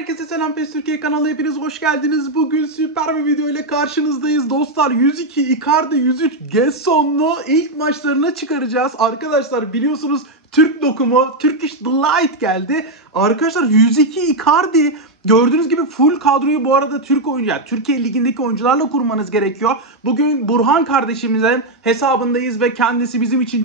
Herkese selam PES Türkiye kanalı hepiniz hoş geldiniz. Bugün süper bir video ile karşınızdayız. Dostlar 102 Icardi 103 Gesson'lu ilk maçlarına çıkaracağız. Arkadaşlar biliyorsunuz Türk dokumu Turkish Delight geldi. Arkadaşlar 102 Icardi Gördüğünüz gibi full kadroyu bu arada Türk oyuncu, Türkiye Ligi'ndeki oyuncularla kurmanız gerekiyor. Bugün Burhan kardeşimizin hesabındayız ve kendisi bizim için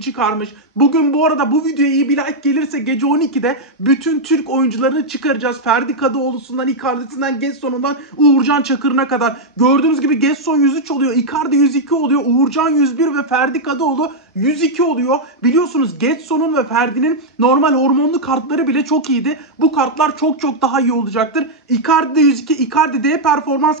çıkarmış. Bugün bu arada bu videoya iyi bir like gelirse gece 12'de bütün Türk oyuncularını çıkaracağız. Ferdi Kadıoğlu'sundan, Icardi'sinden, Gesson'undan Uğurcan Çakır'ına kadar. Gördüğünüz gibi Gesson 103 oluyor, Icardi 102 oluyor, Uğurcan 101 ve Ferdi Kadıoğlu 102 oluyor. Biliyorsunuz Getson'un ve Ferdi'nin normal hormonlu kartları bile çok iyiydi. Bu kartlar çok çok daha iyi olacaktır. Icardi de 102, Icardi de performans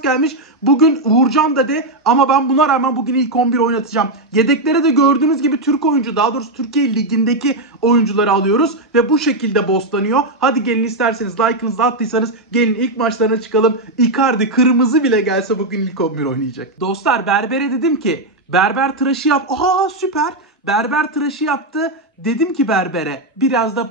gelmiş. Bugün Uğurcan da de ama ben buna rağmen bugün ilk 11 oynatacağım. Yedeklere de gördüğünüz gibi Türk oyuncu daha doğrusu Türkiye Ligi'ndeki oyuncuları alıyoruz ve bu şekilde bosslanıyor. Hadi gelin isterseniz like'ınızı attıysanız gelin ilk maçlarına çıkalım. Icardi kırmızı bile gelse bugün ilk 11 oynayacak. Dostlar Berber'e dedim ki berber tıraşı yap. Aa süper. Berber tıraşı yaptı. Dedim ki berbere biraz da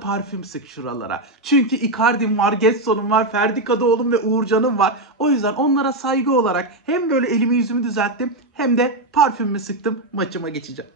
parfüm sık şuralara. Çünkü Icardi'm var, Getson'um var, Ferdi Kadıoğlu'm ve Uğurcan'ım var. O yüzden onlara saygı olarak hem böyle elimi yüzümü düzelttim hem de parfümümü sıktım maçıma geçeceğim.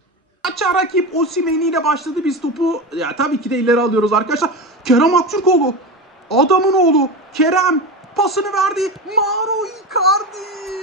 Maça rakip Osimhen ile başladı. Biz topu ya tabii ki de ileri alıyoruz arkadaşlar. Kerem Aktürkoğlu. Adamın oğlu Kerem pasını verdi. Mauro Icardi.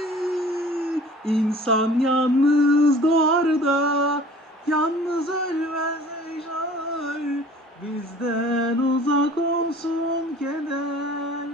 İnsan yalnız doğar da yalnız ölmez ecel. Bizden uzak olsun keder.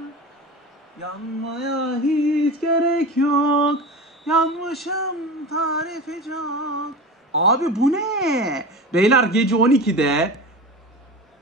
Yanmaya hiç gerek yok. Yanmışım tarifi çok. Abi bu ne? Beyler gece 12'de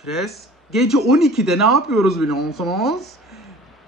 Pres. Gece 12'de ne yapıyoruz biliyor musunuz?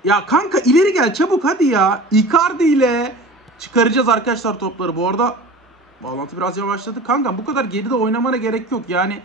Ya kanka ileri gel çabuk hadi ya. Icardi ile çıkaracağız arkadaşlar topları. Bu arada bağlantı biraz yavaşladı. Kanka bu kadar geride oynamana gerek yok. Yani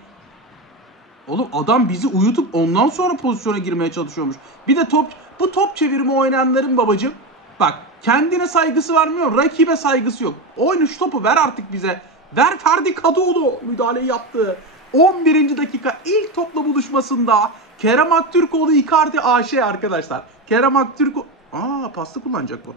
Oğlum adam bizi uyutup ondan sonra pozisyona girmeye çalışıyormuş. Bir de top bu top çevirme oynayanların babacım bak kendine saygısı vermiyor, rakibe saygısı yok. Oyunu şu topu ver artık bize. Ver Ferdi Kadıoğlu müdahaleyi yaptı. 11. dakika ilk topla buluşmasında Kerem Aktürkoğlu Icardi AŞ arkadaşlar. Kerem Aktürkoğlu Aa paslı kullanacak bu.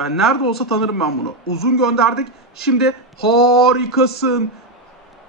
Ben nerede olsa tanırım ben bunu. Uzun gönderdik. Şimdi harikasın.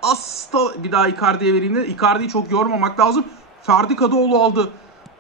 Asla bir daha Icardi'ye vereyim de Icardi'yi çok yormamak lazım. Ferdi Kadıoğlu aldı.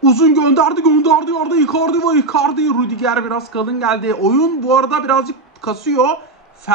Uzun gönderdi gönderdi orada Icardi ve Icardi. Rudiger biraz kalın geldi. Oyun bu arada birazcık kasıyor. Fe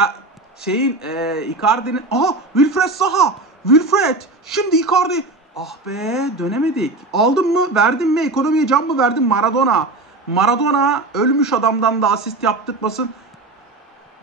şeyin e, Icardi'nin... Aha Wilfred Zaha. Wilfred. Şimdi Icardi. Ah be dönemedik. Aldın mı? Verdin mi? Ekonomiye can mı verdin? Maradona. Maradona ölmüş adamdan da asist yaptırtmasın.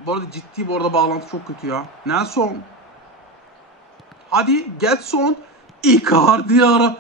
Bu arada ciddi bu arada bağlantı çok kötü ya. Nelson. Hadi Getson. Icardi ara.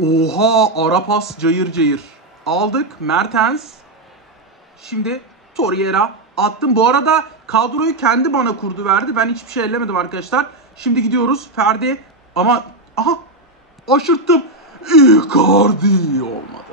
Oha ara pas cayır cayır. Aldık Mertens. Şimdi Torreira attım. Bu arada kadroyu kendi bana kurdu verdi. Ben hiçbir şey ellemedim arkadaşlar. Şimdi gidiyoruz. Ferdi ama aha aşırttım. Icardi olmadı.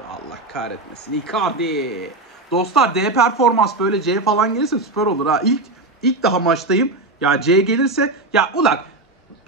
Kahretmesin. Icardi. Dostlar D performans böyle C falan gelirse süper olur ha. İlk ilk daha maçtayım. Ya C gelirse ya ulan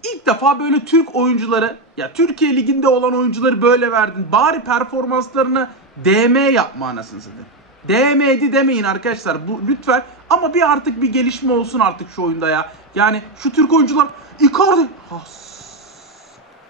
ilk defa böyle Türk oyuncuları ya Türkiye liginde olan oyuncuları böyle verdin. Bari performanslarını DM yapma anasını satayım. DM'di demeyin arkadaşlar. Bu lütfen ama bir artık bir gelişme olsun artık şu oyunda ya. Yani şu Türk oyuncular Icardi Has.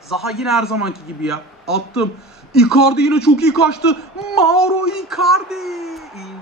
Zaha yine her zamanki gibi ya. Attım. Icardi yine çok iyi kaçtı. Mauro Icardi.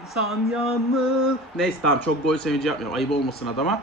İnsan yalnız. Neyse tamam çok gol sevinci yapmıyorum. Ayıp olmasın adama.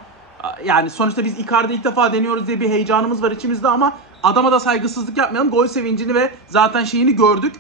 Yani sonuçta biz Icardi ilk defa deniyoruz diye bir heyecanımız var içimizde ama adama da saygısızlık yapmayalım. Gol sevincini ve zaten şeyini gördük.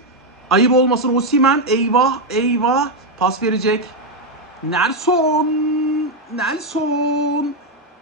Ayıp olmasın Osimhen. Eyvah eyvah. Pas verecek. Nelson. Nelson.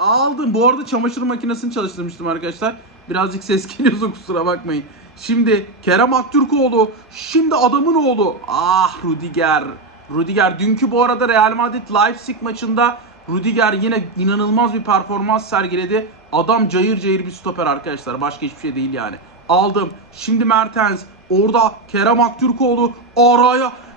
Aldım. Bu arada çamaşır makinesini çalıştırmıştım arkadaşlar. Birazcık ses geliyorsa kusura bakmayın. Şimdi Kerem Aktürkoğlu. Şimdi adamın oğlu. Ah Rudiger. Rudiger dünkü bu arada Real Madrid Leipzig maçında Rudiger yine inanılmaz bir performans sergiledi. Adam cayır cayır bir stoper arkadaşlar. Başka hiçbir şey değil yani. Aldım. Şimdi Mertens. Orada Kerem Aktürkoğlu araya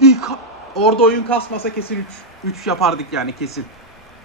ilk orada oyun kasmasa kesin 3 3 yapardık yani kesin.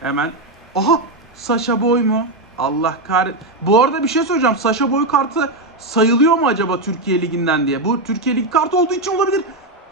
Hemen. Aha Sasha Boy mu? Allah kahret. Bu arada bir şey söyleyeceğim. Sasha Boy kartı sayılıyor mu acaba Türkiye Ligi'nden diye? Bu Türkiye Ligi kartı olduğu için olabilir.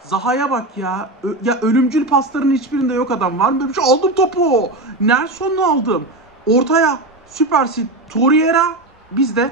Zaha'ya bak ya. Ö- ya ölümcül pasların hiçbirinde yok adam. Var mı böyle bir şey? Aldım topu. Nelson'u aldım. Ortaya. Süpersin. Torreira bizde.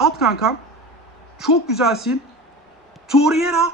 At kankam. Çok güzelsin. Torreira.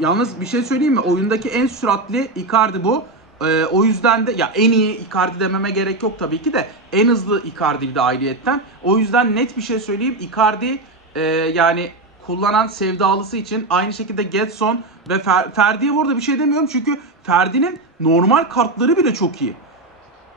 Yalnız bir şey söyleyeyim mi? Oyundaki en süratli Icardi bu. Ee, o yüzden de ya en iyi Icardi dememe gerek yok tabii ki de en hızlı Icardi bir de ayrıyetten. O yüzden net bir şey söyleyeyim. Icardi e, yani kullanan sevdalısı için aynı şekilde Getson ve Fer- Ferdi'ye burada bir şey demiyorum çünkü Ferdi'nin normal kartları bile çok iyi.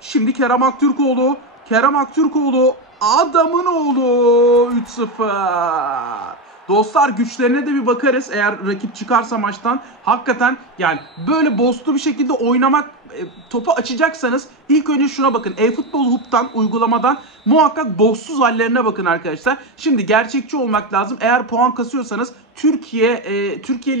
Şimdi Kerem Aktürkoğlu. Kerem Aktürkoğlu adamın oğlu 3-0. Dostlar güçlerine de bir bakarız eğer rakip çıkarsa maçtan. Hakikaten yani böyle bosslu bir şekilde oynamak e, topu açacaksanız ilk önce şuna bakın. E-Futbol Hub'dan uygulamadan muhakkak bossuz hallerine bakın arkadaşlar. Şimdi gerçekçi olmak lazım. Eğer puan kasıyorsanız Türkiye e, Türkiye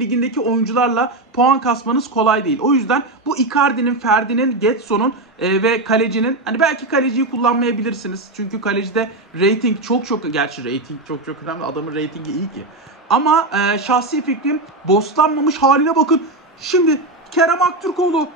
ligindeki oyuncularla puan kasmanız kolay değil. O yüzden bu Icardi'nin, Ferdi'nin, Getson'un e, ve kalecinin hani belki kaleciyi kullanmayabilirsiniz. Çünkü kalecide rating çok çok gerçi rating çok çok önemli. Adamın ratingi iyi ki. Ama e, şahsi fikrim bosslanmamış haline bakın. Şimdi Kerem Aktürkoğlu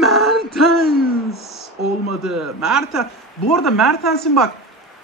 Mertens olmadı. Mertens. Bu arada Mertens'in bak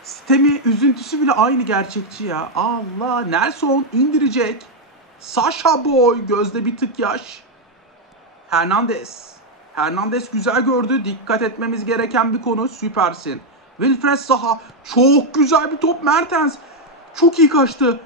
sistemi üzüntüsü bile aynı gerçekçi ya. Allah Nelson indirecek. Sasha Boy gözde bir tık yaş. Hernandez. Hernandez güzel gördü. Dikkat etmemiz gereken bir konu. Süpersin. Wilfred Saha. Çok güzel bir top. Mertens. Çok iyi kaçtı.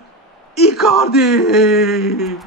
Icardi.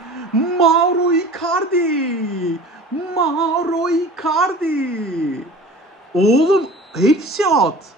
Mauro Icardi. Mauro Icardi. Oğlum hepsi at.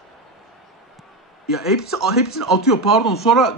Ya hepsi hepsini atıyor pardon. Sonra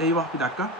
e, eyvah bir dakika.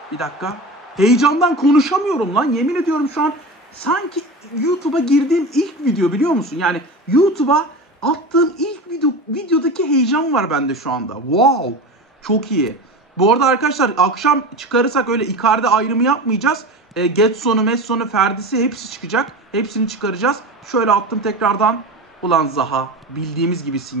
Bir dakika. Heyecandan konuşamıyorum lan. Yemin ediyorum şu an sanki YouTube'a girdiğim ilk video biliyor musun? Yani YouTube'a attığım ilk video videodaki heyecan var bende şu anda. Wow. Çok iyi. Bu arada arkadaşlar akşam çıkarırsak öyle Icardi ayrımı yapmayacağız. E, Getson'u, Messon'u, Ferdi'si hepsi çıkacak. Hepsini çıkaracağız. Şöyle attım tekrardan. Ulan Zaha bildiğimiz gibisin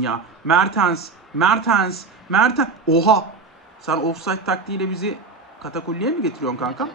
ya. Mertens, Mertens, Mertens. Oha. Sen offside taktiğiyle bizi katakulliye mi getiriyorsun kanka?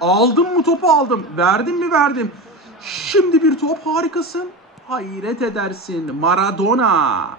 Aldım mı topu aldım. Verdim mi verdim. Şimdi bir top harikasın. Hayret edersin. Maradona.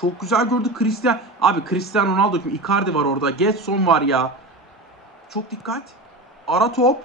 Çok güzel gördü Cristiano. Abi Cristiano Ronaldo kim? Icardi var orada. Getson var ya. Çok dikkat. Ara top.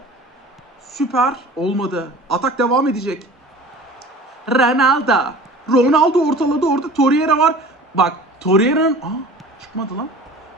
Süper. Olmadı. Atak devam edecek. Ronaldo. Ronaldo ortaladı orada. Torreira var. Bak Torreira'nın... Aa çıkmadı lan.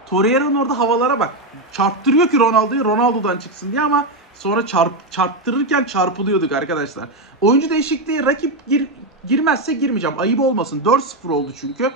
Torreira'nın orada havalara bak. Çarptırıyor ki Ronaldo'yu Ronaldo'dan çıksın diye ama sonra çarp, çarptırırken çarpılıyorduk arkadaşlar. Oyuncu değişikliği rakip gir, girmezse girmeyeceğim. Ayıp olmasın. 4-0 oldu çünkü.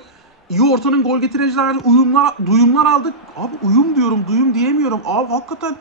İyi ortanın gol getiricilerden uyumlar, duyumlar aldık. Abi uyum diyorum, duyum diyemiyorum. Abi hakikaten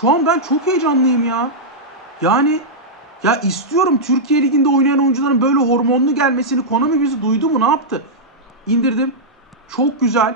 şu an ben çok heyecanlıyım ya. Yani ya istiyorum Türkiye Ligi'nde oynayan oyuncuların böyle hormonlu gelmesini. Konami bizi duydu mu ne yaptı? İndirdim. Çok güzel.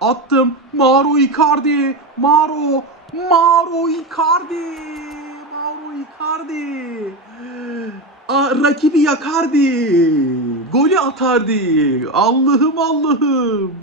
Attım. Mauro Icardi. Mauro. Mauro Icardi. Mauro Icardi. Rakibi yakardı. Golü atardı. Allah'ım Allah'ım.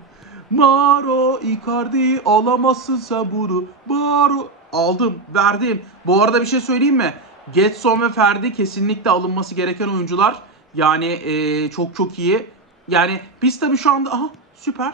Mauro Icardi alamazsın sen bunu. Mauro. Aldım. Verdim. Bu arada bir şey söyleyeyim mi? Getson ve Ferdi kesinlikle alınması gereken oyuncular. Yani ee, çok çok iyi. Yani biz tabii şu anda... Aha süper.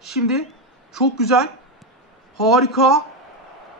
Şimdi çok güzel. Harika.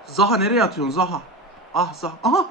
Zaha nereye atıyorsun Zaha? Ah Zaha. Aha.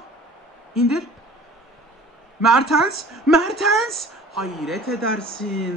İndir. Mertens. Mertens. Hayret edersin.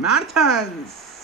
Mertens.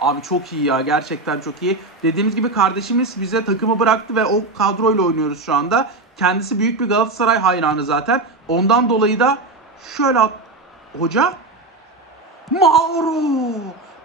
Abi çok iyi ya. Gerçekten çok iyi. Dediğimiz gibi kardeşimiz bize takımı bıraktı ve o kadroyla oynuyoruz şu anda. Kendisi büyük bir Galatasaray hayranı zaten. Ondan dolayı da şöyle at. Hoca. Mauro.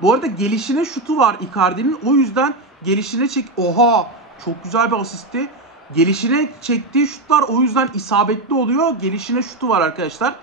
Bu arada gelişine şutu var Icardi'nin. O yüzden gelişine çek... Oha! Çok güzel bir asisti. Gelişine çektiği şutlar o yüzden isabetli oluyor. Gelişine şutu var arkadaşlar.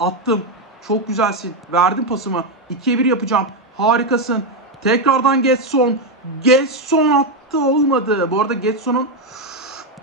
Attım. Çok güzelsin. Verdim pasımı. 2'ye 1 yapacağım. Harikasın. Tekrardan Getson. Getson attı olmadı. Bu arada Getson'un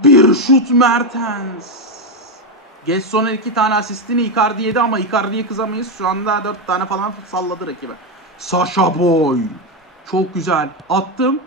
bir şut Mertens. Getson'un iki tane asistini Icardi yedi ama Icardi'ye kızamayız. Şu anda dört tane falan salladı rakibe. Sasha Boy. Çok güzel. Attım.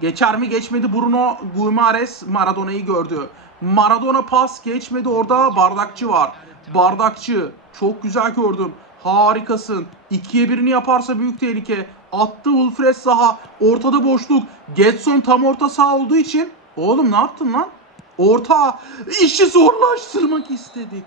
Geçer mi geçmedi Bruno Guimares Maradona'yı gördü. Maradona pas geçmedi orada bardakçı var. Bardakçı çok güzel gördüm. Harikasın. 2'ye 1'ini yaparsa büyük tehlike. Attı Wilfred Zaha. Ortada boşluk. Getson tam orta saha olduğu için. Oğlum ne yaptın lan? Orta. işi zorlaştırmak istedik.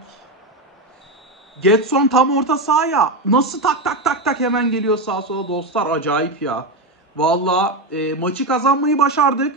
Getson tam orta sahaya. Nasıl tak tak tak tak hemen geliyor sağa sola dostlar. Acayip ya. Valla e, maçı kazanmayı başardık.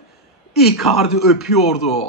Icardi öpüyordu.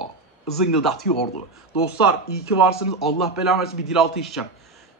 Zıngıldatıyordu. Dostlar iyi ki varsınız. Allah belanı versin bir dil altı içeceğim.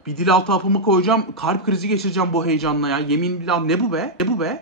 Bir dil altı hapımı koyacağım. Kalp krizi geçireceğim bu heyecanla ya. Yemin billah ne bu be? Ne bu be?